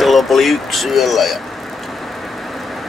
Kello puoli yksi yöllä ja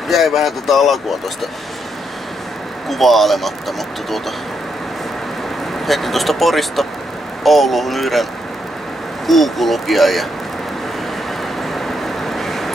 jäi vähän tätä alakua tosta kuvailematta, mutta tuota heti tuosta Porista Ouluun yhden kuukulupia ja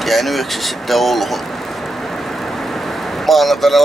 jäin yöksi sitten Ouluhun. Maanantaina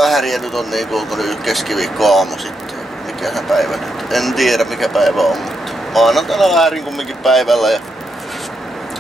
on niin kuin nyt keskiviikko aamu sitten. Mikähän päivä nyt? En tiedä mikä päivä on, mutta maanantaina lähärin kumminkin päivällä ja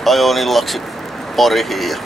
ajoin illaksi Porihin ja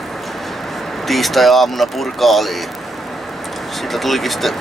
tiistai-aamuna Purkaaliin. Siitä tulikin sitten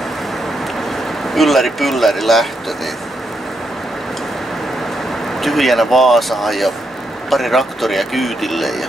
ylläri pylläri lähtö, niin tyhjänä Vaasaan ja pari raktoria kyytille ja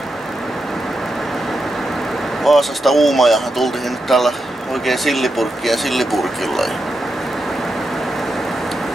Vaasasta Uumajahan tultiin nyt tällä oikein sillipurkkia sillipurkilla. Ja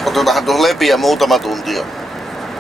otetaan tuossa lepiä muutama tunti ja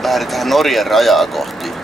lähdetään Norjan rajaa kohti.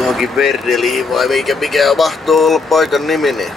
Johonkin vai mikä, mikä mahtoo olla paikan nimi, niin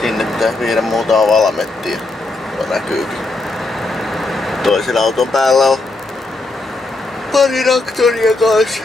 sinne pitää viedä muutama valmetti ja näkyykin. Toisen auton päällä on pari traktoria kanssa.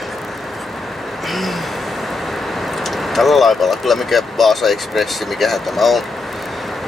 Tällä laivalla kyllä mikä Vaasa Expressi, mikähän tämä on.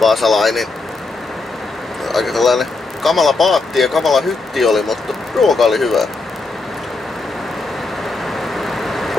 Vaasalainen. Aika tällainen kamala paatti ja kamala hytti oli, mutta ruoka oli hyvä.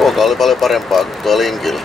Ruoka oli paljon parempaa kuin tuo linkillä.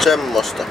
Semmosta.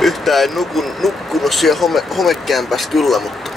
Yhtään en nukun, nukkunut siellä home, homekämpässä kyllä, mutta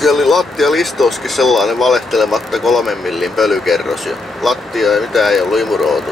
siellä oli lattialistouskin sellainen valehtelematta kolmen millin pölykerros ja lattia ja mitään ei ollut imuroitu.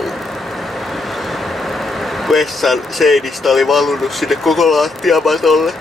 Vessan seinistä oli valunut sinne koko lattiamatolle.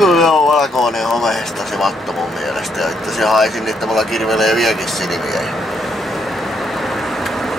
Joo, valkoinen homeesta se vatto mun mielestä. Ja että se haisin, että mulla kirvelee vieläkin sinimiä.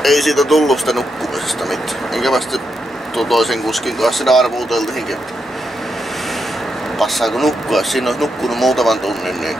Ei siitä tullut sitä nukkumisesta mitään. Enkä mä sitten toisen kuskin kanssa sitä arvuuteltiinkin, että passaako nukkua. Siinä olisi nukkunut muutaman tunnin, niin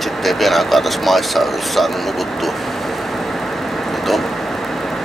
sitten ei pian aikaa tässä maissa olisi saanut nukuttua. Nyt on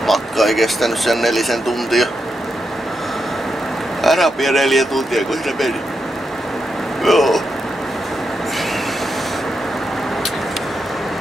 matka ei kestänyt sen nelisen tuntia. Arabia neljä tuntia, kun se meni. Joo.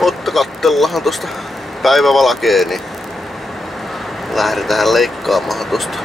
Mutta kattellahan tosta päivä valkee, niin lähdetään leikkaamaan tosta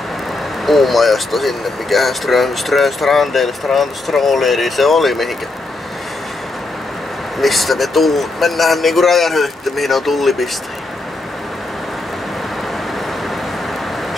Uumajasta sinne, mikähän Ström, Ström, Strandel, Strand, Strolleri se oli mihinkä. Mistä me tull, mennään niinku rajan ylitte, mihin on tullipiste.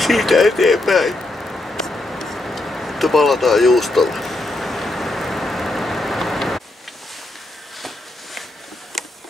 Siitä eteenpäin. Mutta palataan juustolle.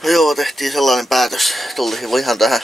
Joo, tehtiin sellainen päätös. Tultiin ihan tähän.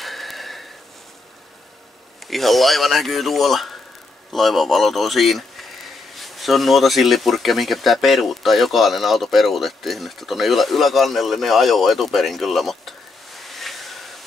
Ihan laiva näkyy tuolla laivan valot on siinä. Se on nuota sillipurkkeja, minkä pitää peruuttaa. Jokainen auto peruutettiin. Että tonne ylä, yläkannelle ne ajoo etuperin kyllä, mutta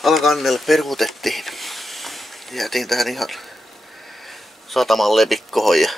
alakannelle peruutettiin. Jäätiin tähän ihan sataman lepikkoon ja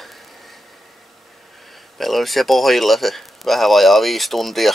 meillä on siellä pohjilla se vähän vajaa viisi tuntia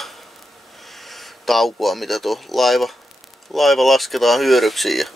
taukoa, mitä tuo laiva, laiva lasketaan hyödyksiin. Ja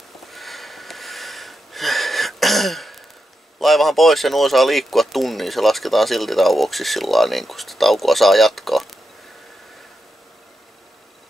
laivahan pois ja nuo saa liikkua tunnin, se lasketaan silti tauoksi sillä niin kun sitä taukoa saa jatkaa.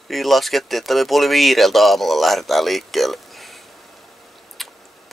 Niin laskettiin, että me puoli viideltä aamulla lähdetään liikkeelle.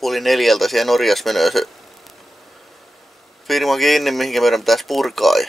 Puoli neljältä siellä Norjas menee se firma kiinni, mihinkä meidän pitäisi purkaa. Ja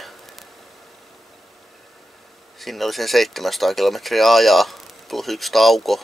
sinne oli sen 700 kilometriä ajaa, plus yksi tauko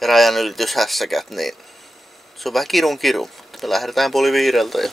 ja rajan ylityshässäkät, niin se on vähän kirun kirun. Me lähdetään puoli viideltä ja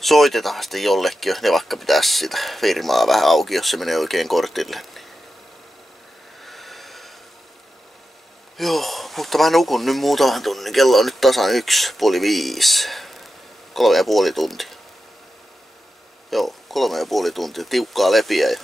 soitetaan sitten jollekin, jos ne vaikka pitäisi sitä firmaa vähän auki, jos se menee oikein kortille. Joo, mutta mä nukun nyt muutaman tunnin. Kello on nyt tasan yksi, puoli viisi. Kolme ja puoli tuntia. Joo, kolme ja puoli tuntia. Tiukkaa lepiä ja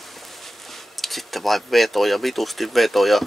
sitten vain vetoja, vitusti vetoja.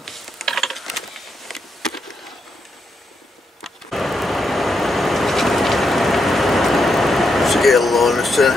kello on nyt se,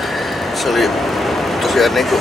se oli tosiaan niinku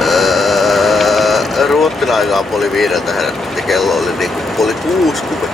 öö, Ruottin aikaa puoli viideltä herätti, kello oli niinku puoli kuusi, kun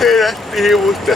herättiin, mutta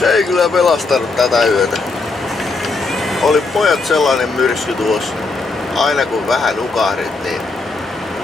se ei kyllä pelastanut tätä yötä. Oli pojat sellainen myrsky tuossa aina kun vähän nukahdit, niin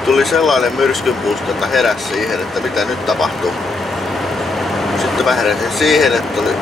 tuli sellainen myrskynpuuska, että heräsi siihen, että mitä nyt tapahtuu. Sitten mä heräsin siihen, että oli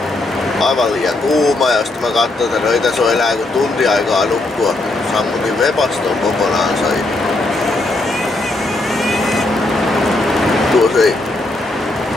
aivan liian kuuma ja sitten mä katsoin, että no ei tässä ole enää kuin tunti aikaa nukkua. Sammutin vepaston kokonaan sai. Tuossa ei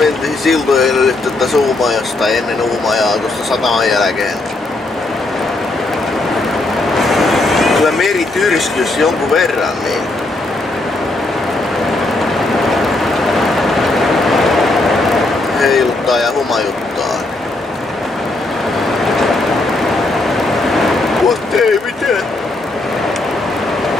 mentiin siltojen yli tätä Suumajasta ennen Uumajaa tuosta sataman jälkeen. Kyllä meri tyrskys jonkun verran, niin heiluttaa ja humajuttaa. Mutta ei mitään.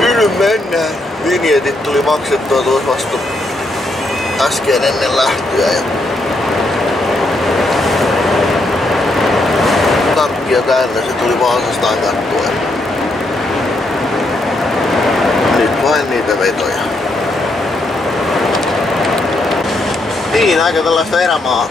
Yli mennään. Vinjetit tuli maksettua tuossa vasta äsken ennen lähtöä. Ja tankkia täynnä, se tuli Vaasasta kattua. Vain niitä vetoja. Niin, aika tällaista erämaa,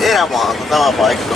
erämaata tämä paikka.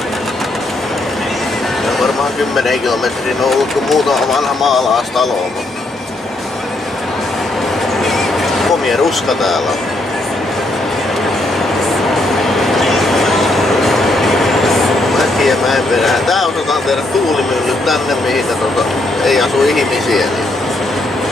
on varmaan 10 kilometrin ollut kuin muutama vanha maalaastalo, mutta komia ruska täällä on. Mäkiä mäen perään. Tää osataan tehdä tuulimyllyt tänne, mihin tota, ei asu ihmisiä. Niin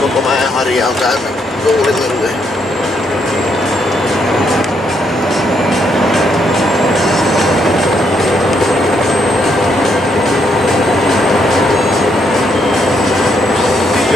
koko mäen harja on täynnä tuulimyllyjä.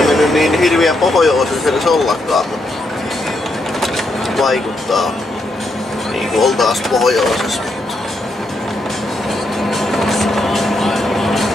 mennyt niin hirveän pohjoisessa edes ollakaan, mutta vaikuttaa niin kuin oltaas pohjoisessa.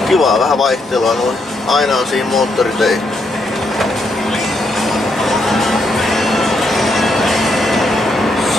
Kivaa vähän vaihtelua, noin aina on siinä moottoritei.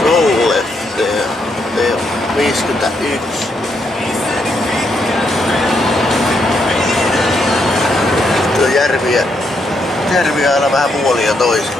Soul FT, T51. järviä järviä aina vähän puolia toisin.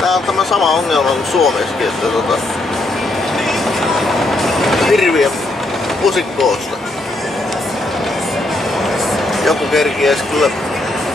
Tää on tämä sama ongelma kuin Suomessakin, että tota, hirviä pusikkoosta. Joku kerkiäis kyllä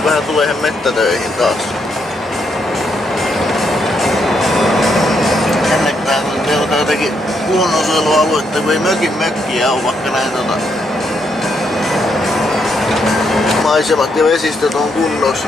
vähän tulee mettätöihin taas. Ne on jotenkin luonnonsuojelualuetta, kun ei mökin mökkiä ole, vaikka näin tota, maisemat ja vesistöt on kunnossa.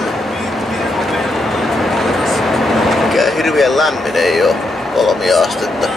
Mikä hirveän lämmin ei oo. Kolmia astetta.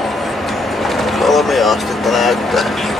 Kolmia astetta näyttää.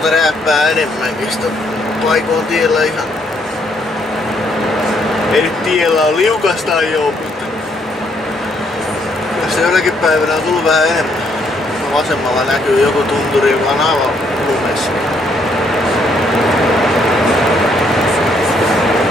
Tuota räppää enemmänkin. Sitä paikoin tiellä ihan... Ei nyt tiellä on liukasta joo, mutta... Tässä jonakin päivänä on tullut vähän enemmän. Vasemmalla näkyy joku tunturi, joka on aivan lumessa.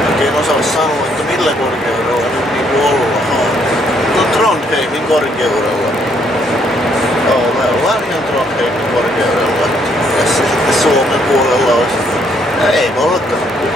Oikein osaa sanoa, että millä korkeudella nyt niin ollaan. No Trondheimin korkeudella. Joo, me ollaan ihan Trondheimin korkeudella. Tässä sitten Suomen puolella olisi. Ja ei me olla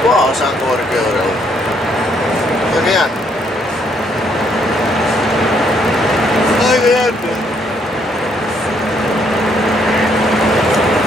Vaasan korkeudella. Aika jännä. Aika jännä.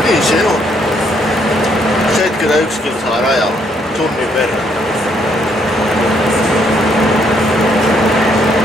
Niin se on. 71 kilsaa rajalla. Tunnin verran.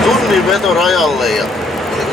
Tunnin veto rajalle ja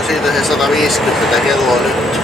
siitä se 150 kello on nyt.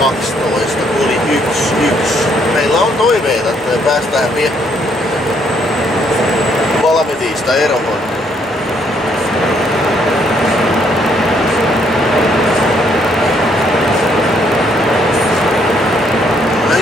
Kello oli 12, oli 1, 1. Meillä on toiveita, että me päästään vielä Valmetista eroon.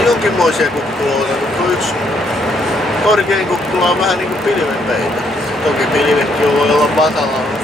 jonkinmoisia kukkuloita, mutta yksi korkein kukkula on vähän niinku pilvenpeitä. Toki pilvetkin voi olla matalalla.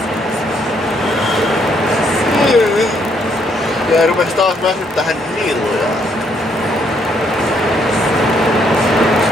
Ja rupes taas väsyttää hän niiluja.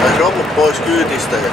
Sais romut pois kyytistä ja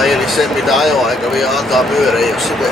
ajeli sen mitä ajoaika vielä antaa pyörä, jos sitten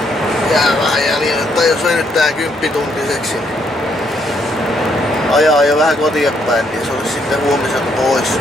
jää vähän jäljellä. Tai jos venyttää kymppituntiseksi, ajaa jo vähän kotia päin, niin se olisi sitten huomisen pois.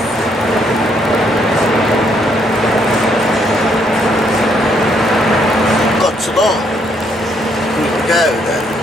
Katsotaan, kuinka käydään.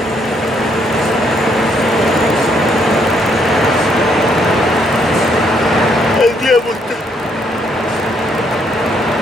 En tiedä, mutta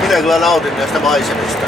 minä kyllä nautin näistä maisemista.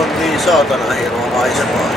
On niin saatana hienoa maisemaa.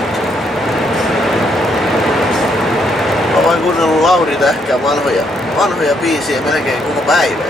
Mä voin kuunnellut Lauri Tähkää vanhoja, vanhoja biisiä melkein koko päivä.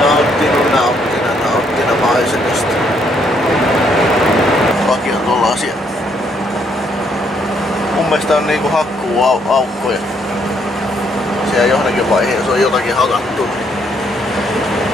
Nauttinut, nauttinut, nauttinut maisemista. Laki on tuolla asia. Mun mielestä on niinku hakkuu au, aukkoja. Siellä johonkin vaiheessa on jotakin hakattu.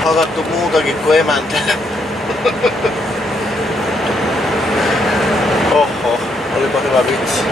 Hakattu muutakin kuin emäntää. Oho, olipa hyvä vitsi.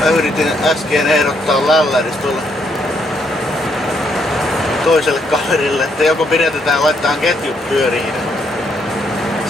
Mä yritin äsken ehdottaa lälläristä tuolle toiselle kaverille, että joko pidetään laittaa ketjut pyöriin.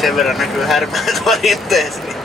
Sen verran näkyy härmää tuolla rinteessä, niin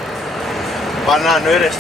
pannaan edes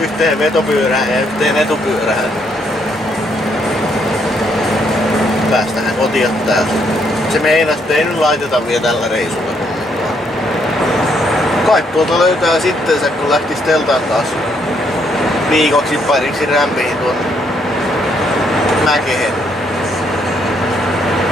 yhteen vetopyörään ja yhteen etupyörään. Päästään kotia täältä. Se meinas, ei nyt laiteta vielä tällä reisulla. Kai tuolta löytää sitten se, kun lähtis teltaan taas viikoksi pariksi rämpiin tuonne mäkeen.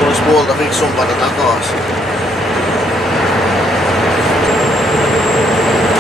Tulis puolta fiksumpana takaisin.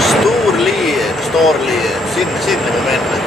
Storlien, Storlien, sinne, sinne me mennään.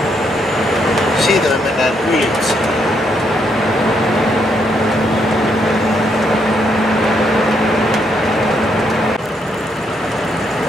Siitä me mennään ylitse.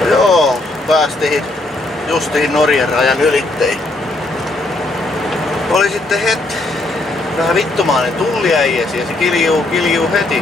Joo, päästiin justiin Norjan rajan ylittei. Oli sitten het vähän vittumainen tulliäijäsi ja se kiljuu, kiljuu heti.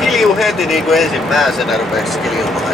Kiljuu heti niin kuin ensimmäisenä rupesi kiljumaan.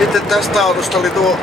Sitten tästä autosta oli tuo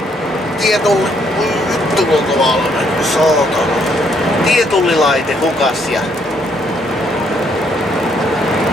tietulli, vittu kun valmennut, saatana. Tietullilaite hukas ja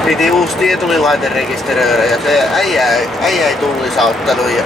piti uusi tietullilaite rekisteröidä ja se äijä, äijä ei tullisauttelu ja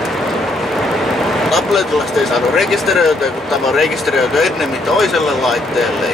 tabletilla ei saanut rekisteröityä, kun tämä on rekisteröity ennemmin toiselle laitteelle.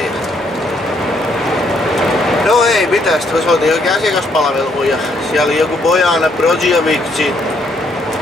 No ei mitään, sitten mä soitin jokin asiakaspalveluun ja siellä oli joku Bojana Projovici,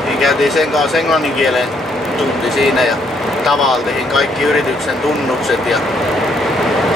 niin käytiin sen kanssa englannin kielen tunti siinä ja tavaltiin kaikki yrityksen tunnukset ja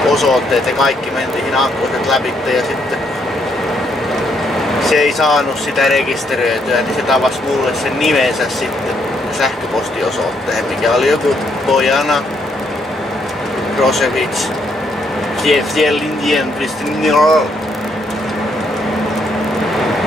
osoitteet ja kaikki mentiin akkuiset läpi ja sitten se ei saanut sitä rekisteröityä, niin se tavasi mulle sen nimensä sitten sähköpostiosoitteen, mikä oli joku Bojana Rosevic Jevgelindien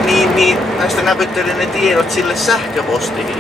niin, niin näistä näpyttelin ne tiedot sille sähköpostiin.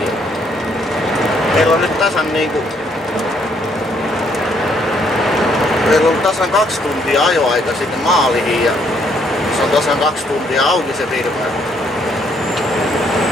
Meillä on nyt tasan niinku Meillä on tasan kaksi tuntia ajoaika sinne maaliin ja se on tasan kaksi tuntia auki se firma.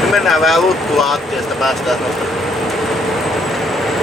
Nyt mennään vähän Luttula Attiasta päästään tuosta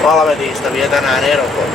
Valvediista vielä tänään erokoon.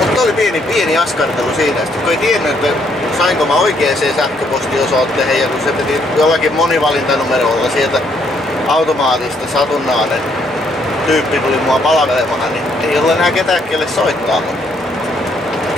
Mutta oli pieni, pieni askartelu siinä, sitten kun ei tiennyt, että sainko mä oikeaan sähköpostiosoitteen ja kun se piti jollakin monivalintanumerolla sieltä automaattista satunnainen tyyppi tuli mua palvelemaan, niin ei ollut enää ketään kelle soittaa. Mutta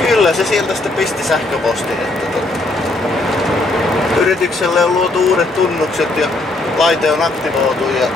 kyllä se sieltä sitten pisti sähköpostiin, että yritykselle on luotu uudet tunnukset ja laite on aktivoitu ja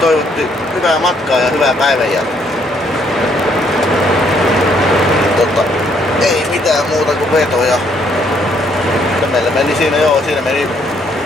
toivotti hyvää matkaa ja hyvää päivänjatkoa. Tota, ei mitään muuta kuin vetoja. Ja meillä meni siinä, joo, siinä meni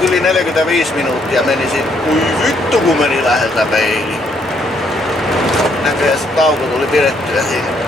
yli 45 minuuttia meni siinä. Ui vittu kun meni läheltä peili. Näköjään se tauko tuli pidettyä siinä.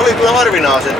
Oli kyllä harvinaisen.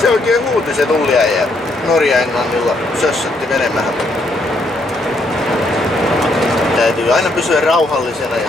Se oikein huuti se tullia ja Norja Englannilla sössötti menemään. Täytyy aina pysyä rauhallisena ja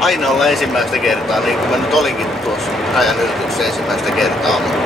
aina olla ensimmäistä kertaa, niin kuin mä nyt olinkin tuossa ajan yrityksessä ensimmäistä kertaa. Mutta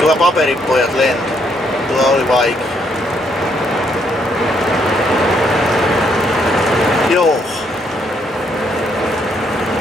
tuo paperipojat lento. Tuo oli vaikea. Joo.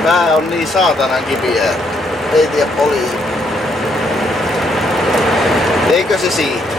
Tää on niin saatanan kipiä. Ei tiedä poliisi. Eikö se siitä?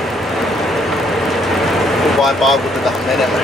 Kun vain paukutetaan menemään.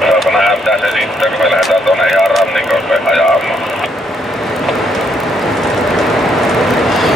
Saako näyttää se sitten, kun me lähdetään tuonne ihan rannikolle ajamaan?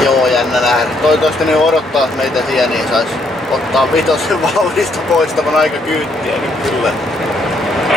Joo, jännä nähdä. Toivottavasti ne odottaa meitä siellä, niin sais ottaa vitosen vauhdista poistamaan aika kyyttiä, niin kyllä.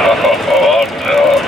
On se on.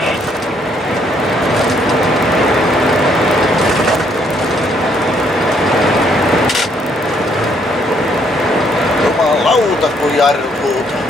Jumalauta, kun jarrut huutaa.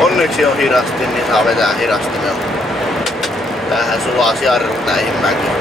Onneksi on hirastin, niin saa vetää hirastimella. Tähän sulas jarrut näihin mäkiin.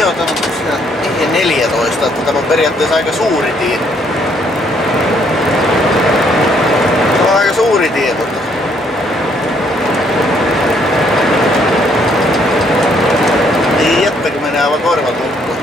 Joo, tämä on tosiaan tie 14, että tämä on periaatteessa aika suuri tie. Tämä on aika suuri tie, mutta jättä kun menee aivan korvat lukkoon.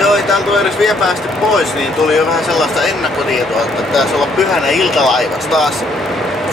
Joo, ei täältä edes vielä päästy pois, niin tuli jo vähän sellaista ennakkotietoa, että pitäisi olla pyhänä iltalaivas taas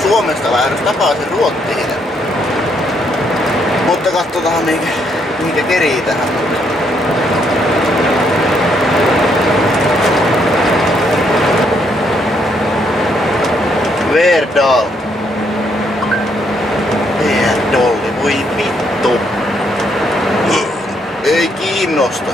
Suomesta lähdössä takaisin Ruottiin. Mutta katsotaan mikä, mikä kerii tähän. Verdal. Verdolli, voi vittu. Ei kiinnosta.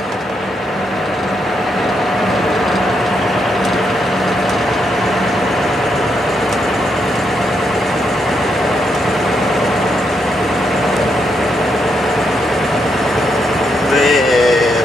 Ver-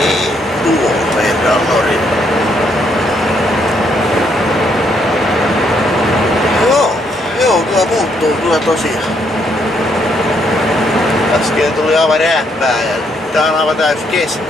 Ei tuo Verdal Nori. Joo, joo, kyllä muuttuu kyllä tosiaan. Äsken tuli aivan rääppää ja tää on aivan täys kes.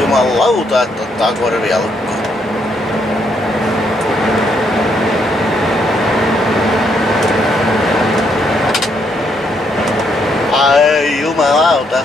Jumalauta, että ottaa korvia lukkoon. Ai jumalauta.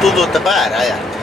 Tuntuu, että pää räjähtää.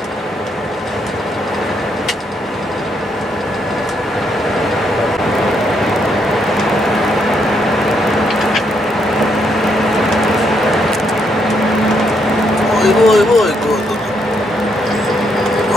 Voi voi voi tuo tuo.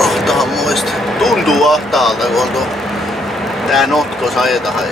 Ahtahan muista. Tuntuu ahtaalta kun on tuo tää notko sajetahan.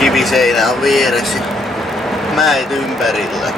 Kiviseinä on vieressä. Mäet ympärillä.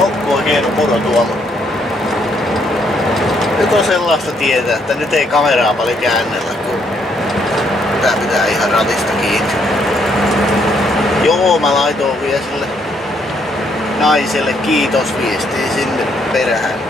Nokko on hieno murotuoma. Nyt on sellaista tietä, että nyt ei kameraa paljon käännellä, kun tää pitää ihan ratista kiinni. Joo, mä laitoin vielä sille naiselle kiitosviestiä sinne perään.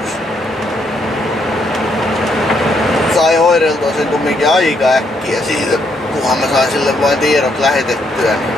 Sai hoideltua sen kumminkin aika äkkiä siitä, kunhan mä sain sille vain tiedot lähetettyä. Niin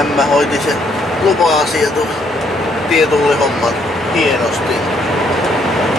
Ämmä hoiti sen lupa-asia tietullihomman hienosti.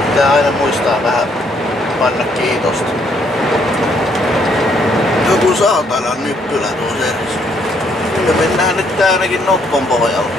Pitää aina muistaa vähän panna kiitosta. Joku saatana nyppylä tuossa edessä. Me mennään nyt ainakin notkon pohjalla.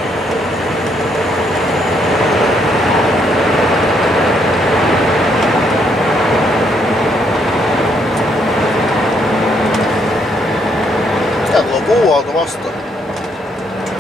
muualta vastaan.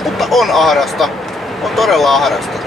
Mutta on ahdasta. On todella ahdasta.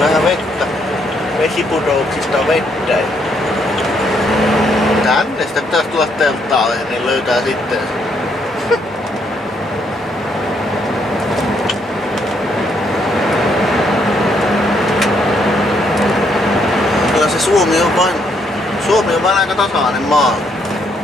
Vähän vettä. Vesipudouksista vettä. Tänne sitä pitäisi tulla telttaalle, niin löytää sitten On vain aika tasainen maa.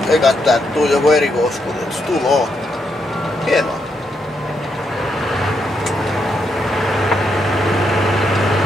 Eikä tää tuu joku erikoiskuljetus. Tuloo. Hienoa.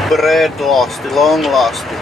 Bread lasti, long lasti.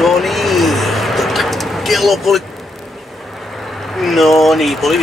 No niin, tota, kello puoli... No niin, puoli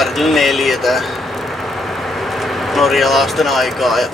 vartin neljä tää norjalaisten aikaa ja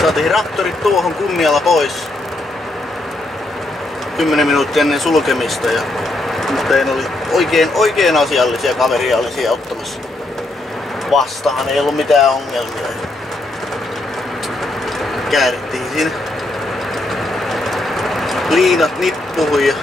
saatiin raptorit tuohon kunnialla pois 10 minuuttia ennen sulkemista ja mutta oli oikein, oikein asiallisia kaveria oli siellä ottamassa vastaan, ei ollut mitään ongelmia. Käärittiin siinä liinat nippuun ja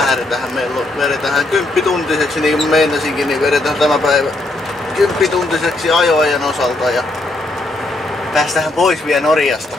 lähdetään. Meillä vedetään kymppituntiseksi niin kuin meinasinkin, niin vedetään tämä päivä kymppituntiseksi ajoajan osalta ja päästään pois vielä Norjasta.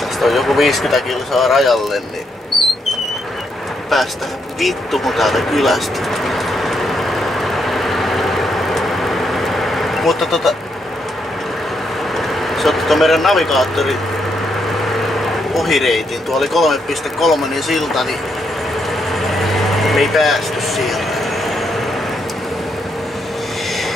Tästä on joku 50 kilsaa rajalle, niin päästään vittuun täältä kylästä. Mutta tota, se otti tuon meidän navigaattori ohireitin. Tuo oli 3.3 niin silta, niin me ei päästy sieltä.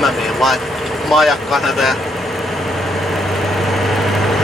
Mä menen vain majakkana tää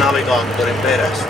navigaattorin perässä.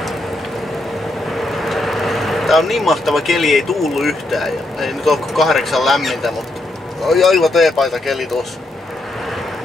Tää on niin mahtava keli, ei tuulu yhtään. Ja ei nyt kuin kahdeksan lämmintä, mutta on aivan teepaita keli tuossa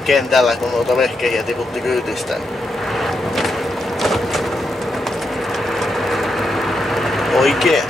kentällä, kun noita vehkeihin tiputti kyytistä. Oikein,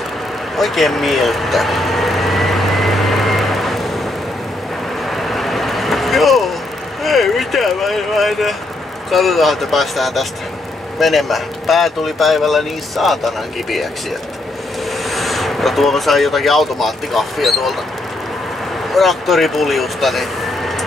oikein miellyttää. Joo, ei mitään, mä en, en. Katsotaan, että päästään tästä menemään. Pää tuli päivällä niin saatanan kipiäksi, että ja tuolla sai jotakin automaattikaffia tuolta traktoripuljusta, niin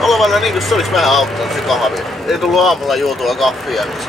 olevana niin kuin se olisi vähän auttanut se kahvi. Ei tullut aamulla juotua kaffia, niin se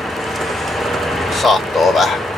saattoo vähän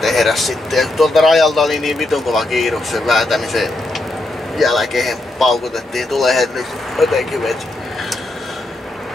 tehdä sitten. Tuolta rajalta oli niin vitun kova kiirus sen vääntämisen jälkeen paukutettiin tulee nyt jotenkin veti.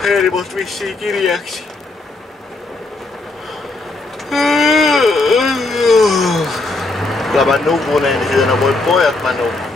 Herimot vissiin kirjaksi. Kyllä mä nukun, niin siinä voi pojat mä nukun.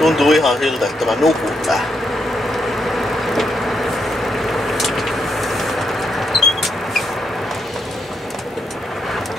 Tuntuu ihan siltä, että mä nukun vähän.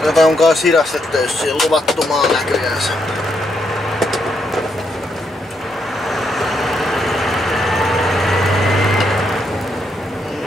Tätä on kanssa hidastettu, jos siellä luvattu maa näköjään.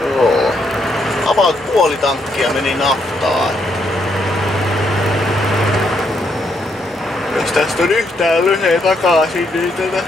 Joo. About puoli tankkia meni naftaa. Jos tästä on yhtään lyhee takaisin, niin tätä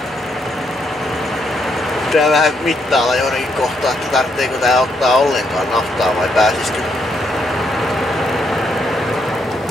pitää vähän mittailla jonnekin kohtaa, että tarvitseeko tää ottaa ollenkaan naftaa vai pääsisikö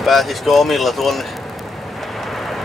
pääsisikö omilla tuonne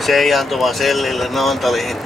Seijantuvan sellille Naantaliin.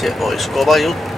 Se olisi kova juttu.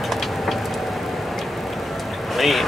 Niin,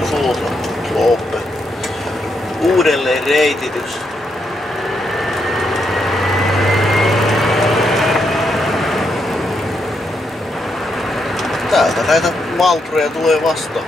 uusi Loppe. Uudelleen reititys. Täältä näitä Valtreja tulee vastaan.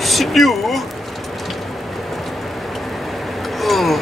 Snoo! Mm.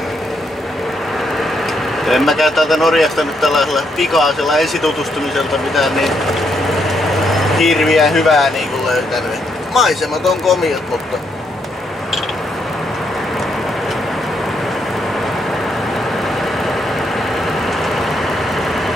En mäkään täältä Norjasta nyt tällaisella pikaisella esitutustumiselta mitään niin hirviä hyvää niinku löytänyt. Maisemat on komiot, mutta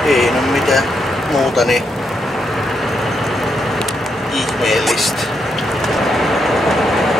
ei no mitään muuta niin ihmeellistä.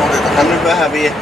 Otetaan nyt vähän vie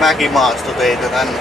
mäkimaastoteitä tänne.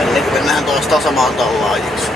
Ennen kuin mennään tuossa tasamaan tallaajiksi.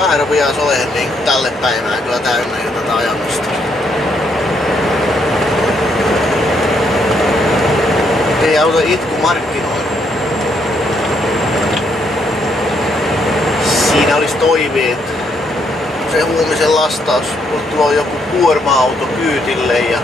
Vähän rupeaa soleen niin tälle päivään kyllä täynnä jo tätä ajamista. Ei auta itku markkinoilla. Siinä olisi toiveet. Se huomisen lastaus, kun tuo joku kuorma-auto kyytille ja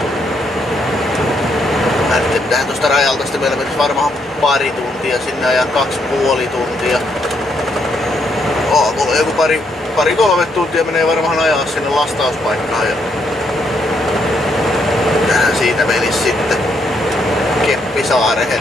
tähän tuosta rajalta sitten meillä menisi varmaan pari tuntia sinne ja kaksi puoli tuntia. Aamulla joku pari, pari kolme tuntia menee varmaan ajaa sinne lastauspaikkaan ja tähän siitä menisi sitten Keppisaareen.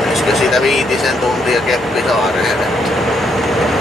Menisikö siitä viitisen tuntia Keppisaareen?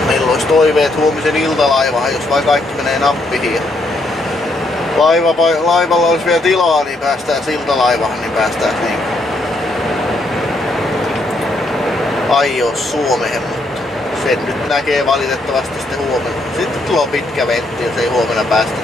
Meillä olisi toiveet huomisen iltalaivaan, jos vain kaikki menee nappiin. Laiva, laivalla olisi vielä tilaa, niin päästään siltalaivahan, niin päästään niin ajoa Suomeen, mutta sen nyt näkee valitettavasti sitten huomenna. Sitten tuo pitkä ventti, jos ei huomenna päästä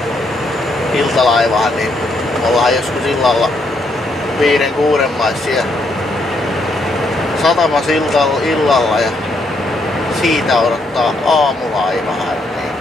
iltalaivaan, niin ollaan joskus illalla viiden kuuden maissa satama siltalla illalla ja siitä odottaa aamulaivahan niin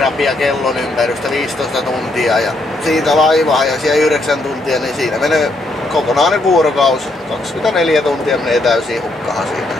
rapia kellon ympärystä 15 tuntia ja siitä laivaa ja siellä 9 tuntia, niin siinä menee kokonainen vuorokausi. 24 tuntia menee täysin hukkaan siinä.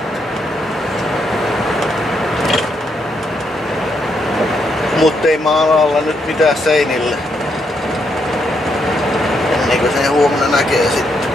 Mutta ei maalalla nyt mitään seinille. Ennen kuin sen huomenna näkee sitten.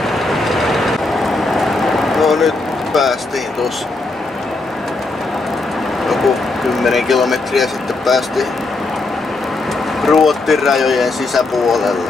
No nyt päästiin tuossa joku 10 kilometriä sitten päästiin Ruotsin rajojen sisäpuolelle.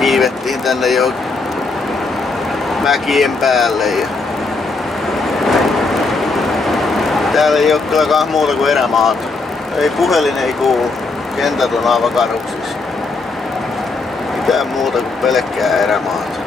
Kiivettiin tänne jo mäkien päälle ja täällä ei ole kylläkaan muuta kuin erämaata. Ei puhelin ei kuulu. Kentät on aivan karuksissa. Mitään muuta kuin pelkkää erämaata.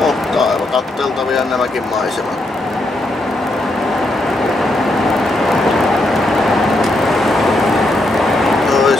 Mutta aivan katteltavia nämäkin maisemat.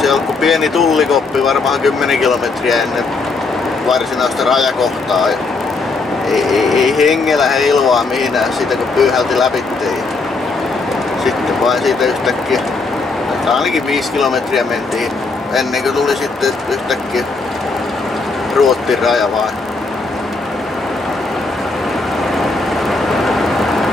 se on pieni tullikoppi varmaan 10 kilometriä ennen varsinaista rajakohtaa. Ei, ei, ei hengellä heiloa mihinään siitä kun pyyhälti läpitteen. Sitten vain siitä yhtäkkiä, ainakin 5 kilometriä mentiin ennen kuin tuli sitten yhtäkkiä Ruotsin raja vaan.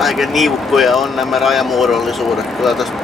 Aika niukkoja on nämä rajamuodollisuudet kyllä tässä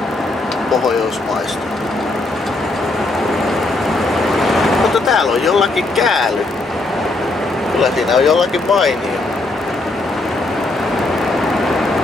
pohjoismaista. Mutta täällä on jollakin kääly. Kyllä siinä on jollakin mainio.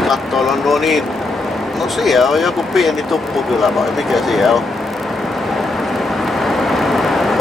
Kattoilla on nuo niin... No siellä on joku pieni tuppukylä vai mikä siellä on?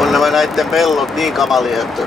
On nämä näitten pellot niin kamalia, että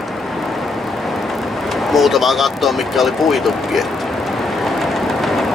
muutama kattoa mikä oli puitukki. Että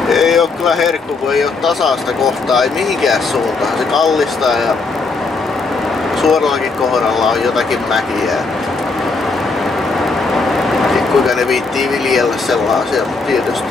ei ole kyllä herkku, kun ei ole tasaista kohtaa, ei mihinkään suuntaan. Se kallistaa ja suorallakin kohdalla on jotakin mäkiä. Ja kuinka ne viittii viljellä sellaisia, mutta tietysti.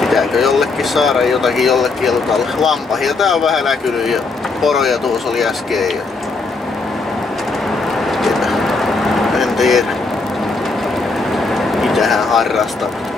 Pitääkö jollekin saada jotakin jollekin elutalle. Lampahia tää on vähän näkynyt ja poroja tuossa oli äsken. Ja... En tiedä. Mitähän harrastavat.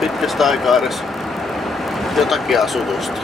pitkästä aikaa edes jotakin asutusta.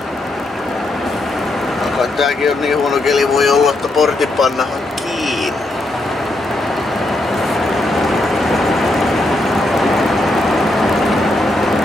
Kai tääkin on niin huono keli voi olla, että portit pannahan kiinni.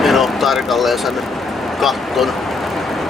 En oo tarkalleen nyt katton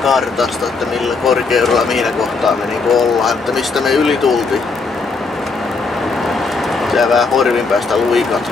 kartasta, että millä korkeudella mihin kohtaa me niinku ollaan, että mistä me yli tultiin. Tää vähän horvin päästä luikat.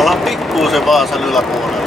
ollaan pikkuisen Vaasan yläpuolella.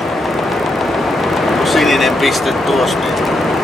Sininen piste tuossa, niin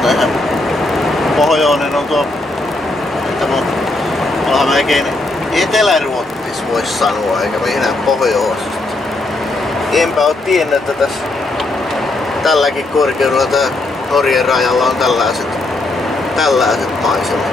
tähän pohjoinen on tuo, että me ollaan melkein Etelä-Ruottis voisi sanoa, eikä meinaa pohjoisesta. Enpä ole tiennyt, että tässä tälläkin korkeudella tää Norjan rajalla on tällaiset, tällaiset maisemat.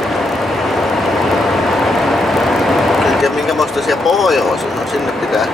En tiedä minkä muista siellä pohjoisessa on, sinne pitää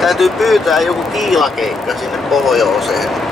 täytyy pyytää joku kiilakeikka sinne pohjoiseen.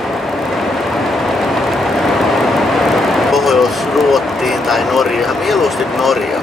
Pohjois-Ruottiin tai Norjaan, mieluusti Norja.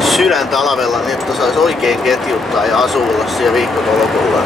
Sydän talvella niin, että saisi oikein ketjuttaa ja asulla siellä viikkotolkulla.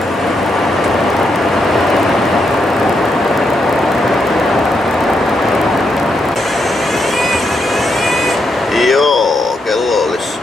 Joo, kello olisi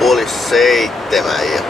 puoli seitsemän ja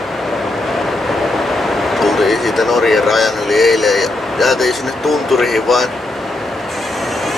tultiin siitä Norjan rajan yli eilen ja jäätiin sinne tunturiin vain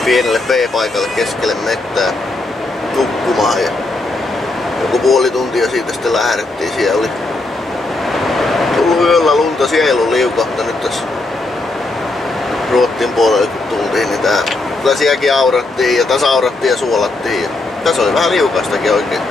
pienelle B-paikalle keskelle mettää nukkumaan ja joku puoli tuntia siitä sitten lähdettiin. Siellä oli tullut yöllä lunta sielu liukahta nyt tässä Ruottin puolelle kun tultiin, niin tää, kyllä sielläkin aurattiin ja tasaurattiin ja suolattiin. Ja tässä oli vähän liukastakin oikein.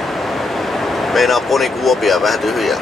Meinaa poni kuopia vähän tyhjä.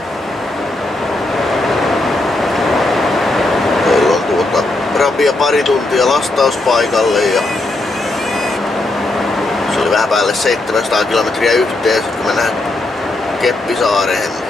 Meillä on tuota rapia pari tuntia lastauspaikalle ja oli vähän päälle 700 kilometriä yhteen, kun mennään Keppisaareen. Niin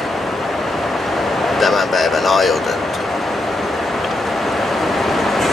tämän päivän ajoitettu.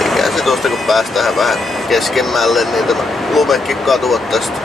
Mikä se tosta kun päästään vähän keskemmälle, niin tämä lumekin katua tästä.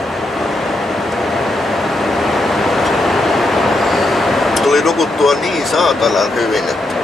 Tuli nukuttua niin saatanan hyvin, että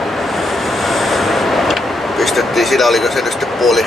pistettiin siinä, oliko se nyt sitten puoli,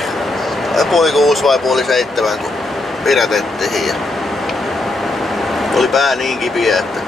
puoli kuusi vai puoli seitsemän, kun pidätettiin. Oli pää niin kipiä, että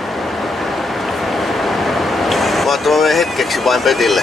mä että mä menen hetkeksi vain petille.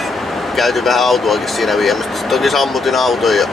Käytin vähän autoakin siinä viemästä. Toki sammutin auton ja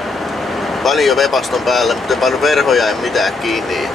panin jo vepaston päälle, mutta en pannut verhoja en mitään kiinni.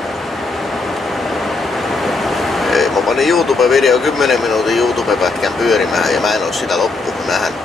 Ei, mä panin YouTube-video 10 minuutin YouTube-pätkän pyörimään ja mä en oo sitä loppuun nähnyt.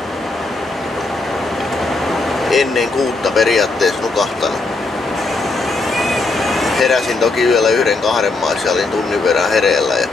Ennen kuutta periaatteessa nukahtanut. Heräsin toki yöllä yhden kahden maissa, olin tunnin verran hereillä ja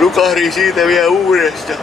nukahdin siitä vielä uudestaan.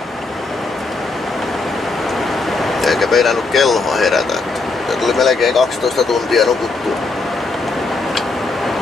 Eikä meinannut kelloa herätä. Ja tuli melkein 12 tuntia nukuttua.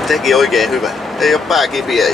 Teki oikein hyvä. Ei oo pää kipiä.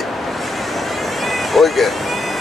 Oikein,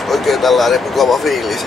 oikein tällainen mukava fiilis.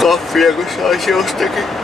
Kaffia kun saisi jostakin.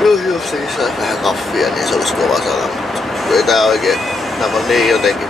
Jos jostakin saisi vähän kaffia, niin se olisi kova sana. Ei tää oikein, nämä on niin jotenkin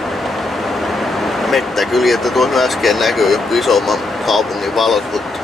mettä kyllä, että tuossa äsken näkyy joku isomman kaupungin valot, mutta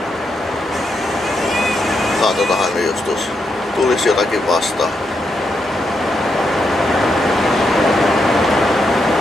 katsotaanhan nyt jos tuossa tulisi jotakin vastaan.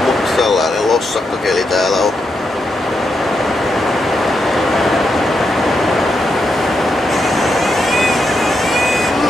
Mutta sellainen lossakkakeli täällä on.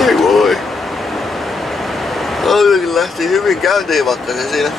Ai voi. Autokin lähti hyvin käyntiin, vaikka se siinä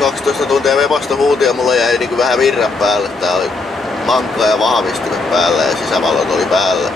12 tuntia vepasta huuti ja mulla jäi niinku vähän virran päälle. Tää oli mankka ja vahvistimet päällä ja sisävalot oli päällä.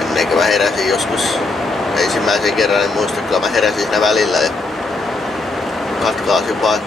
Ennen kuin mä heräsin joskus ensimmäisen kerran, niin muista, kyllä mä heräsin siinä välillä ja katkaasin vain.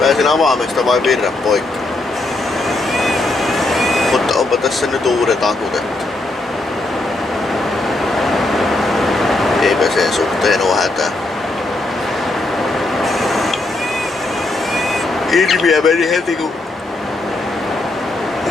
Pääsin avaamista vain virran poikki. Mutta onpa tässä nyt uudet akut, että sen suhteen oo hätää. Hirviä meni heti kun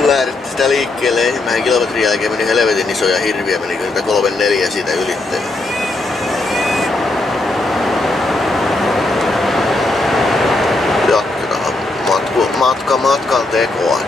lähdettiin sitä liikkeelle ensimmäisen kilometrin jälkeen meni helvetin isoja hirviä, meni kyllä kolme neljä siitä ylitte. Jatketaan matku, matka matkan tekoa.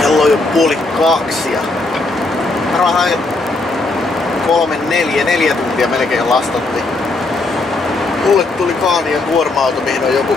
Kello on jo puoli rahaa kolme, neljä, neljä tuntia melkein lastattiin mulle tuli Kaanian kuorma-auto, mihin on joku,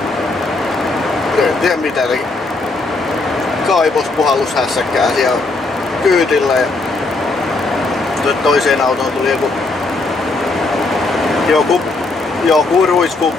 en tiedä mitä, eli kaivospuhallushässäkkää siellä kyytillä ja toiseen autoon tuli joku joku, joku ruisku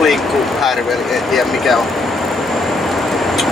linkku härveli, en tiedä mikä on.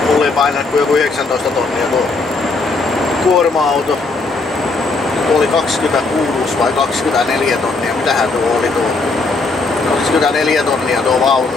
Mulla ei kuin joku 19 tonnia tuo kuorma-auto. Oli 26 vai 24 tonnia, mitähän tuo oli tuo. 24 tonnia tuo vaunu.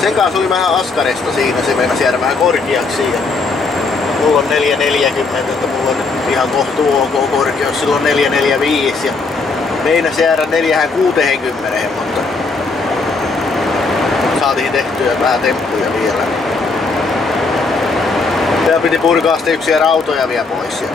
Sen kanssa oli vähän askaresta siinä, se meinasi jäädä vähän korkeaksi. Mulla on 440, että mulla on nyt ihan kohtuu ok korkeus, silloin 445 ja meinasi jäädä 460, mutta saatiin tehtyä vähän temppuja vielä. Ja piti purkaa sitten yksiä rautoja vielä pois. Ja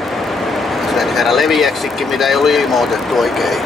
se meni herra leviäksikin, mitä ei ollut ilmoitettu oikein.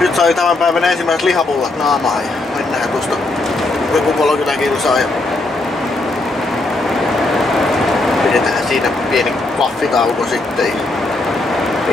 Nyt sai tämän päivän ensimmäiset lihapullat naamaan ja mennään tuosta joku 30 kilsaa ja pidetään siinä pieni kaffitauko sitten.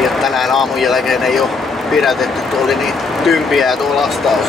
Ja tänään aamun jälkeen ei ole pidätetty, tuo oli niin tympiä tuo lastaus.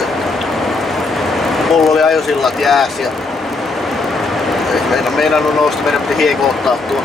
Mulla oli ajosillat jääs ja meidän meinannut nousta, meidän piti hiekoottaa tuo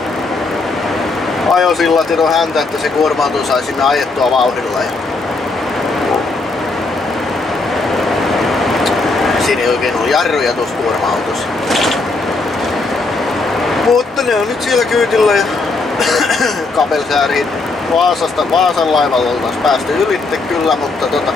ajosillat ja tuo häntä, että se kuorma sai sinne ajettua vauhdilla. Ja siinä ei oikein ollut jarruja tuossa kuorma-autossa. Mutta ne on nyt siellä kyytillä ja Kapelsääriin Vaasasta, Vaasan laivalla oltaisiin päästy ylitte kyllä, mutta tota,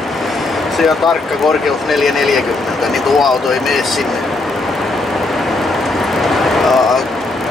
se on tarkka korkeus 440, niin tuo auto ei mene sinne.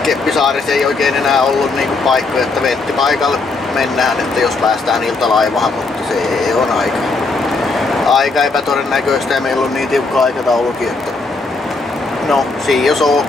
Keppisaarissa ei oikein enää ollut niinku paikkoja, että ventti paikalle mennään, että jos päästään iltalaivahan, mutta se on aika, aika epätodennäköistä ja meillä on niin tiukka aikataulukin, että no siinä jos on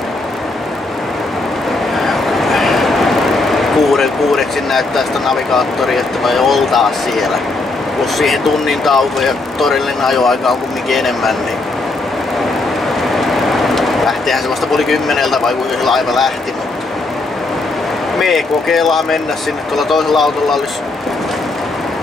kuuden, kuudeksi näyttää sitä navigaattoria, että me oltaan siellä. Plus siihen tunnin tauko ja todellinen ajoaika on kumminkin enemmän, niin lähteehän se vasta puoli kymmeneltä vai kuinka se laiva lähti, me kokeillaan mennä sinne. Tuolla toisella autolla olisi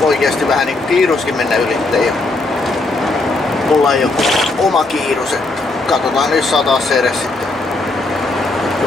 oikeasti vähän niin kiiruskin mennä ylittäjä. Mulla ei ole oma kiirus, että katsotaan nyt saa taas se edes sitten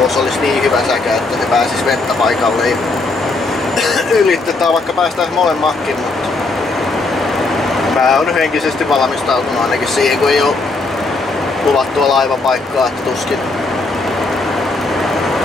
jos olisi niin hyvä säkä, että se pääsisi vettä paikalle. Ja ylitetään vaikka päästään molemmatkin, mutta mä oon henkisesti valmistautunut ainakin siihen, kun ei ole luvattua laivapaikkaa, että tuskin,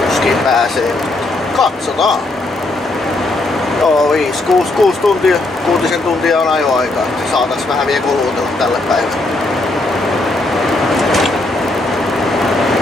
tuskin pääsee. Katsotaan. Joo, 5, 6, 6 tuntia, kuutisen tuntia on ajoaika, että saatais vähän vielä kulutella tällä päivällä.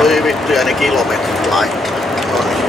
Oi vittu ja ne kilometrit laittaa. No niin.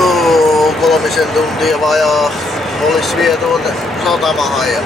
Oh, kolmisen tuntia vajaa olis vie tuonne satamahan ja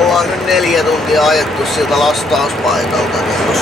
ollaan nyt neljä tuntia ajettu sieltä lastauspaikalta, niin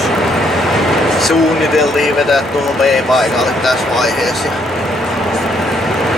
suunniteltiin vetää tuohon B-paikalle tässä vaiheessa.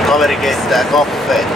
Kaveri keittää kaffeet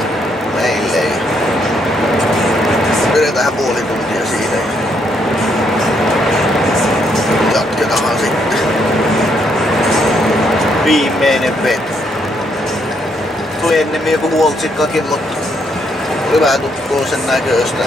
meille pidetään puoli tuntia siinä. Jatketaan sitten. Viimeinen veto. Tuli ennemmin joku huoltsikkakin, mutta vähän tuttua sen näköistä.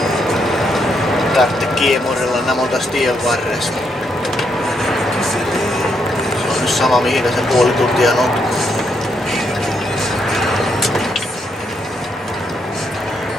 Tartti kiemurilla nämä tästä tien varresta. Se on sama mihin sen puoli tuntia notkuu.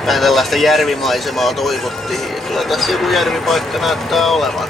Vähän tällaista järvimaisemaa toivottiin. Kyllä tässä joku järvipaikka näyttää olevan.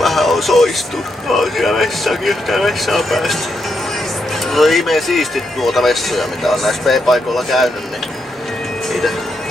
Vähän on soistu. On siellä vessakin, yhtään vessaa päästä. No ihmeen siistit tuota vessoja, mitä on näissä P-paikoilla käynyt, niin niitä,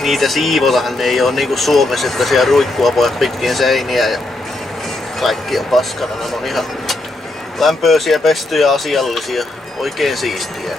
niitä siivotahan ne ei ole niinku Suomessa, että siellä ruikkua pojat pitkin seiniä ja kaikki on paskana. Ne on ihan lämpöisiä, pestyjä, asiallisia, oikein siistiä.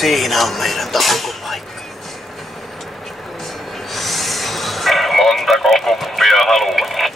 Siinä on meidän taukopaikka. Montako kuppia haluat?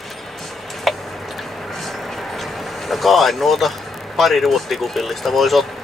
No kai nuota pari ruuttikupillista voisi ottaa.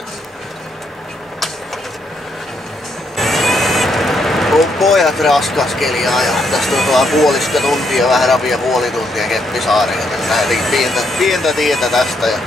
On pojat raskas ajaa. Tästä on tuolla puoliska tuntia, vähän rapia puoli tuntia Keppisaareen. Jotenkin pientä, pientä tietä tästä ja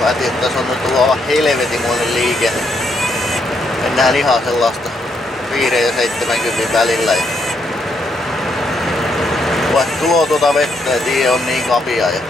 päätin, että tässä on nyt tullut aivan helvetimoinen liikenne mennään ihan sellaista 5 ja 70 välillä. Ja vaikka tuo tuota vettä ja tie on niin kapia ja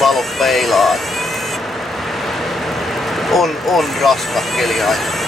valo peilaa. On, on raskas aina.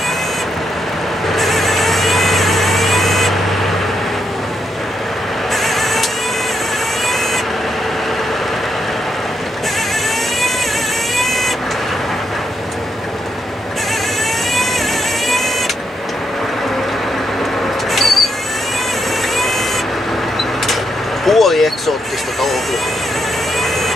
eksoottista touhua.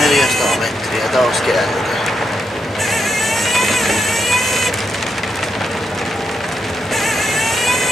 Neljästä metriä taas käännetään.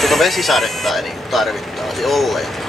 Tuota vesisadetta ei niin tarvittaisi ollenkaan.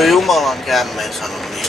Voi jumalan kämmen sano niin.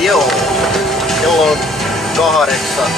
Joo. Kello on kahdeksan.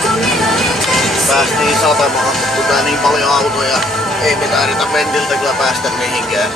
Päästiin satamaan, mutta tää niin paljon autoja. Ei me tarvita ventiltä kyllä päästä mihinkään.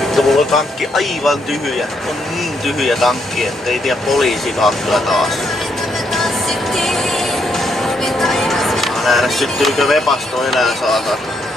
Vittu mulla on tankki aivan tyhjä. On niin tyhjä tankki, että ei tiedä poliisikaan kyllä taas. Mä nähdä syttyykö vepasto enää saatan.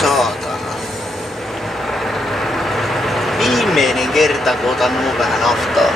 Saatana. Viimeinen kerta, kun otan nuo vähän naftaa.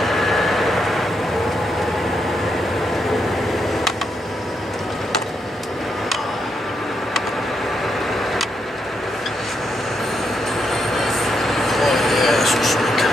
Oi Jeesus, mikä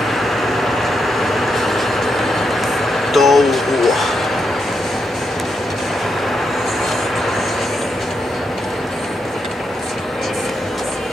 touhua.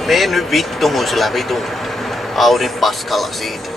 Mene vittu mun sillä vitun Audin paskalla siitä.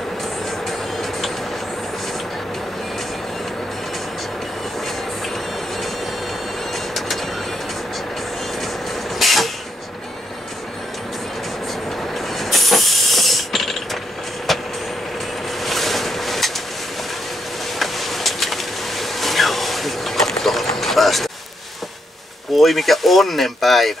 Voi mikä onnenpäivä.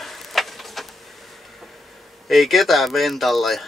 Ei ketään ventalla ja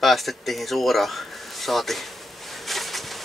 päästettiin suoraan. Saati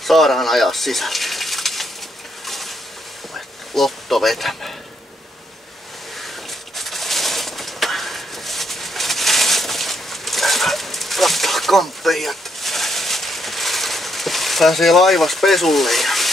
saadaan ajaa sisälle. Lotto vetämään. Kattaa kamppeja. Pääsee laivas pesulle ja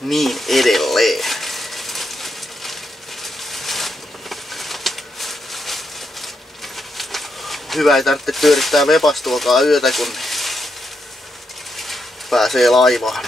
niin edelleen. Hyvä ei tarvitse pyörittää vepastuakaan yötä, kun pääsee laivaan.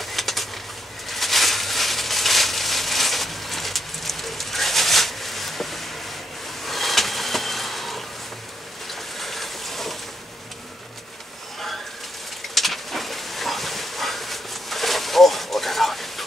Oh, otetaan nyt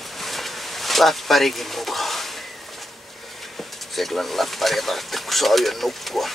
läppärikin mukaan. Se kyllä läppäriä tarvitse, kun saa yön nukkua.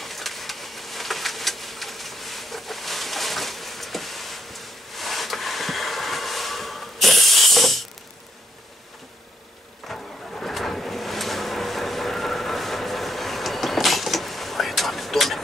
Ajetaan nyt tonne.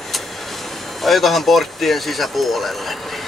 Ajetaan porttien sisäpuolelle. niin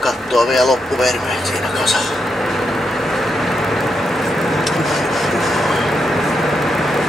Kattoa vielä loppuvermeet siinä kasalla.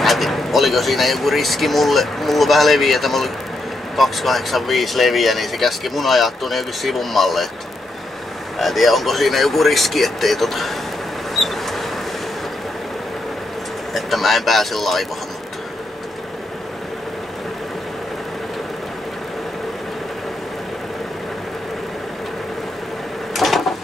Mä en tiedä, oliko siinä joku riski mulle, mulla vähän leviä, että mulla oli 285 leviä, niin se käski mun ajaa tuonne jokin sivummalle. Että en tiedä, onko siinä joku riski, ettei tota... Että mä en pääse laivaan, mutta...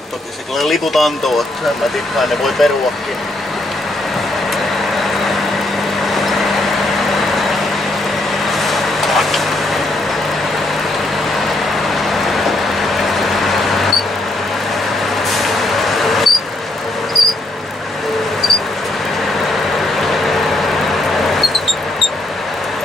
Toki se kyllä liput antoo, että mä tiedä, ne voi peruakin.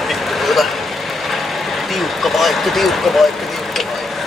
Vittu kyllä. Tiukka paikka, tiukka paikka, tiukka paikka.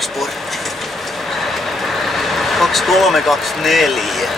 Sportti. 2324.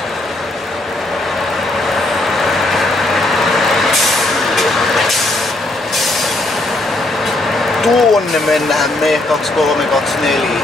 Tuonne mennään me 2324.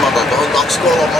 Mä otan tuohon 23.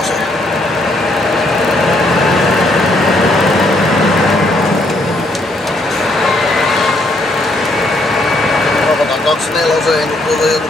Mä otan 24, kun tuolla on joku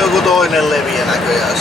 joku toinen leviä näköjään.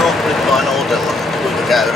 No, nyt mä aina otella, kuinka käy.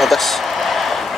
Mä tässä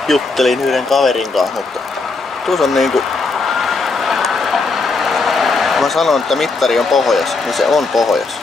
juttelin yhden kaverin kanssa, mutta tuossa on niinku... Mä sanon, että mittari on pohjas, niin se on pohjas.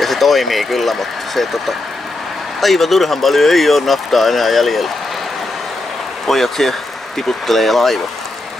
Ja se toimii kyllä, mutta se tota, aivan turhan paljon ei ole naftaa enää jäljellä. Pojat siellä tiputtelee laiva.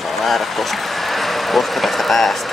Saa nähdä koska, koska tästä päästä.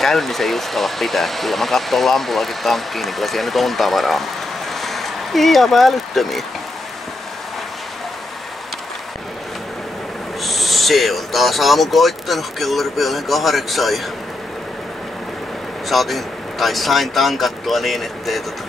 Käynnissä ei uskalla pitää. Kyllä mä katson lampullakin tankkiin, niin kyllä siellä nyt on tavaraa. Ihan välyttömiä. Se on taas aamu koittanut, kello rupeaa kahdeksan ja saatiin, tai sain tankattua niin, ettei tota,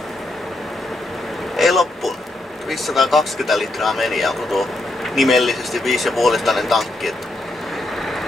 ei loppunut. 520 litraa meni ja onko tuo nimellisesti 5,5 tankki. Että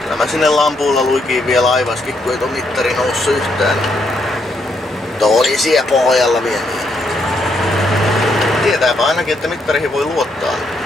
kyllä mä sinne lampulla luikin vielä aivaskin, kun ei tuo mittari noussut yhtään. Tuo oli siellä pohjalla vielä. Tietääpä ainakin, että mittarihin voi luottaa.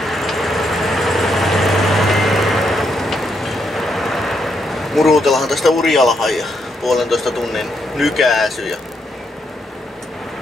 Muruutellahan tästä Urjalahan ja puolentoista tunnin nykäisy ja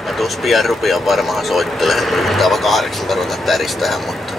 Mä tuossa pian rupean varmaan soittelemaan. Yrittää vaikka kahdeksalta ruveta täristähän, mutta...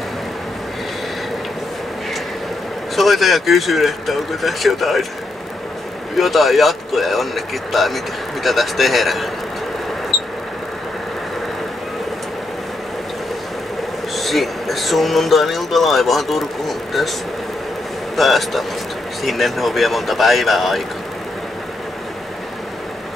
Soitan ja kysyn, että onko tässä jotain, jotain jatkoja jonnekin tai mitä, mitä tässä tehdään. Sinne sunnuntain iltalaivahan Turkuun tässä päästä, mutta sinne on vielä monta päivää aikaa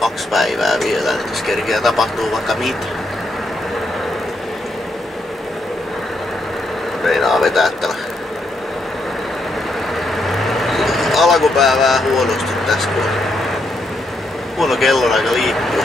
kaksi päivää vielä, niin jos kerkeä tapahtuu vaikka mitä. Meinaa vetää tämä alkupää vähän huonosti tässä, kun huono kellonaika liikkuu.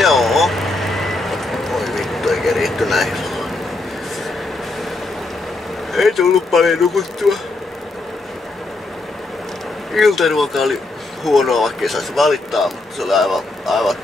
Joo. Voi vittu, ei keritty näin ei tullut paljon nukuttua. Iltaruoka oli huonoa, vaikka saisi valittaa, mutta se oli aivan, aivan,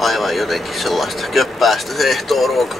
aivan jotenkin sellaista köppäästä se ehtooruoka.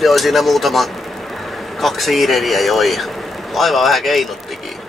Joo, siinä muutama kaksi siireriä joi. Aivan vähän keinuttikin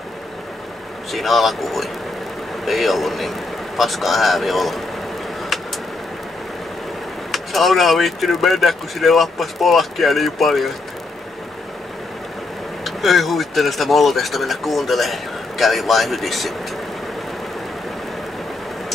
siinä alkuhui. Ei ollut niin paskaa häävi olla saunaan viittinyt mennä, kun sinne lappas polakkia niin paljon. Että ei huvittanut sitä mollotesta mennä kuuntelemaan. Kävin vain hytis sitten.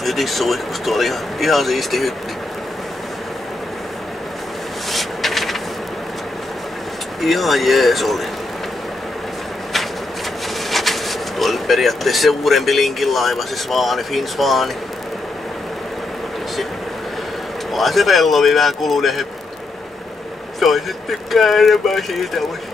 Hytis suihkus, tuo oli ihan, ihan siisti hytti. Ihan jees oli. Tuo oli periaatteessa se uudempi linkin laiva, se Svaani, Finn Svaani. Onhan se vellovi vähän kuluneen. Toiset tykkää enemmän siitä, mutta...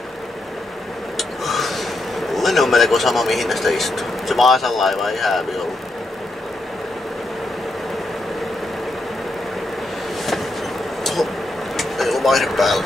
Mulle on melko sama mihin näistä istuu. Se Vaasan laiva ei häävi ollut vaihde päällä.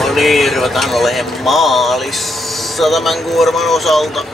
No niin, ruvetaan olemaan maalissa tämän kuorman osalta.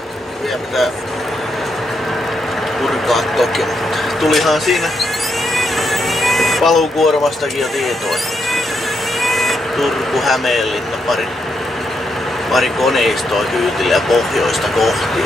Vielä pitää purkaa toki, mutta tulihan siinä palukuormastakin jo tietoa. Turku Hämeenlinna pari, pari koneistoa kyytille ja pohjoista kohti.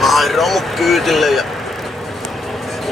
Mä hain romut kyytille ja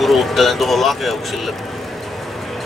uruuttelen tuohon lakeuksille.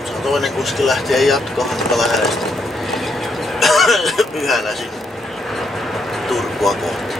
Saa toinen kuski lähteä jatkohan tätä lähestä. Pyhänä sinne Turkua kohti.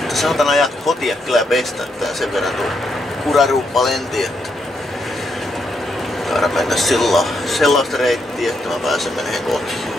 Mutta saatan ajaa kotia kyllä pestättää sen verran tuo kuraruuppa lenti, että taida mennä sillä, sellaista reittiä, että mä pääsen menemään kotiin.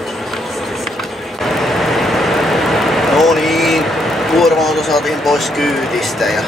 No niin, kuorma-auto saatiin pois kyydistä ja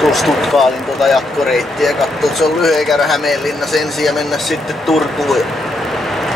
tuossa tutkailin tuota jakkoreittiä ja katsoin, se on lyhyen käydä Hämeenlinna sen sijaan mennä sitten Turkuun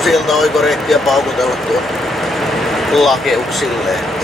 sieltä oikoreittiä paukutella tuo lakeuksille.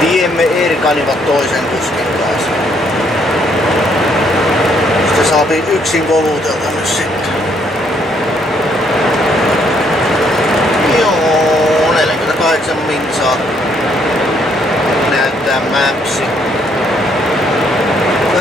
Tiemme erkanivat toisen kuskin kanssa. Sitten saatiin yksin kolutelta nyt sitten. Joo, 48 minsaa näyttää mapsi.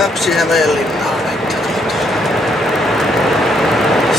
Mapsi Hämeenlinnaan, tuota.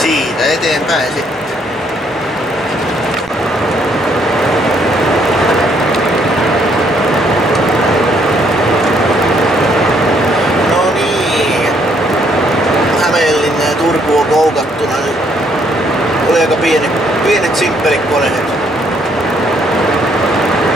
Siitä eteenpäin sitten. No niin. Hämeenlinna ja Turku on koukattuna nyt. Oli aika pieni, pienet simppelit koneet.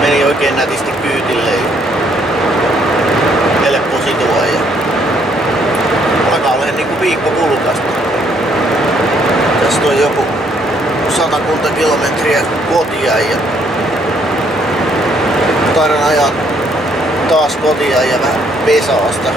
Meni oikein nätisti kyytille ja helppo sitoa ja alkaa olla niinku viikko kulukasta. Tästä on joku satakunta kilometriä kotia ja taidan ajaa taas kotia ja vähän Vesaasta.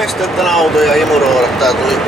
Pestä tän auto ja imuroida. Tää tuli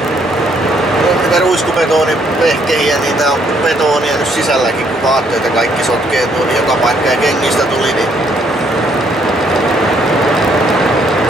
niitä ruiskubetonin vehkehiä, niin tää on betonia nyt sisälläkin, kun vaatteet ja kaikki sotkee tuonne joka paikka ja kengistä tuli, niin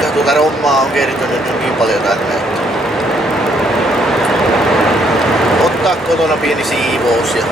ja tuota rommaa on kertynyt nyt niin paljon tänne, että ottaa kotona pieni siivous ja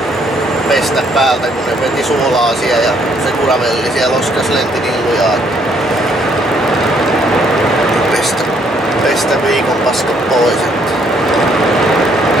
pestä päältä, kun ne veti suolaasia ja se kuravelli siellä loskas lenti niin lujaa. Pestä, pestä viikon paskat pois.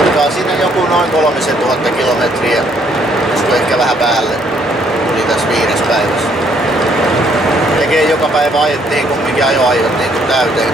Otetaan siinä joku noin 3000 kilometriä, sitten ehkä vähän päälle, tuli tässä viides päivässä. Tekee joka päivä ajettiin kumminkin ajoajot niin kuin täyteen.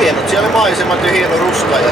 Hienot siellä maisemat ja hieno ruska ja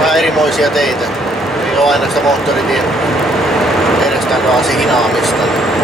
vähän erimoisia teitä. Ei ole aina sitä moottoritien edestakaisin hinaamista.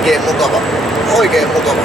Oikein mukava. Oikein mukava.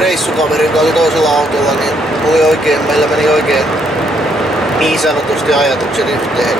Reissukaveri, joka oli toisella autolla, niin oli oikein, meillä meni oikein niin sanotusti ajatukset yhteen.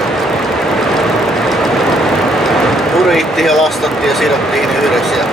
Urittiin ja lastattiin ja sidottiin yhdessä ja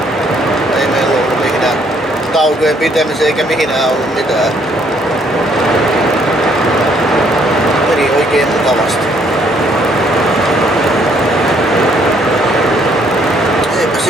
ei meillä ollut mihinään taukojen pitämiseen eikä mihinään ollut mitään. Meni oikein mukavasti.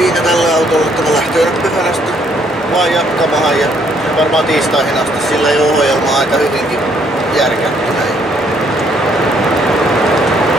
Siinä tällä autolla, että mä lähtee nyt pyhänästä vaan jatkamaan ja varmaan tiistaihin asti sillä ei ohjelma aika hyvinkin järkättynä.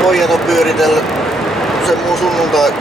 Pojat on pyöritellyt sen mun sunnuntai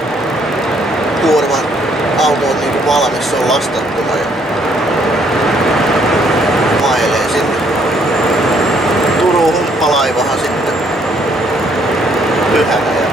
kuorman auto on niinku valmis, se on lastattuna ja mailee sinne. Turun humppalaivahan sitten pyhänä ja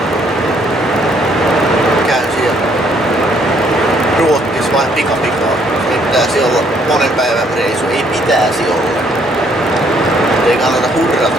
vain pikapikaa. Ei pitäisi olla monen päivän reisu, ei pitäisi olla. Ei kannata hurrata.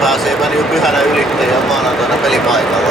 Pääsee vähän jo pyhänä ylittäjä ja maanantaina pelipaikalla.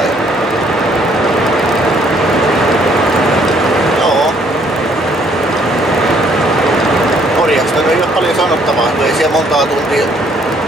Joo. Norjasta ei ole paljon sanottavaa, kun ei siellä montaa tuntia,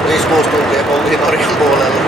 5-6 tuntia kun oltiin Norjan puolella.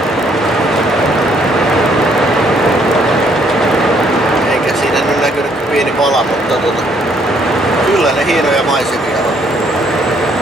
Nyt näkynyt pieni pala, mutta tota, kyllä ne hienoja maisemia on.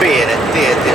Pienet tiet ja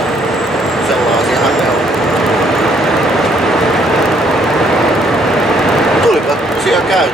sellaisiahan ne on. Tulipa tosiaan käyty.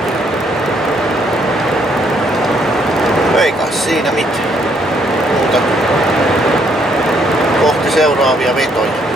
Ei kai siinä mitään. Muuta kohti seuraavia vetoja.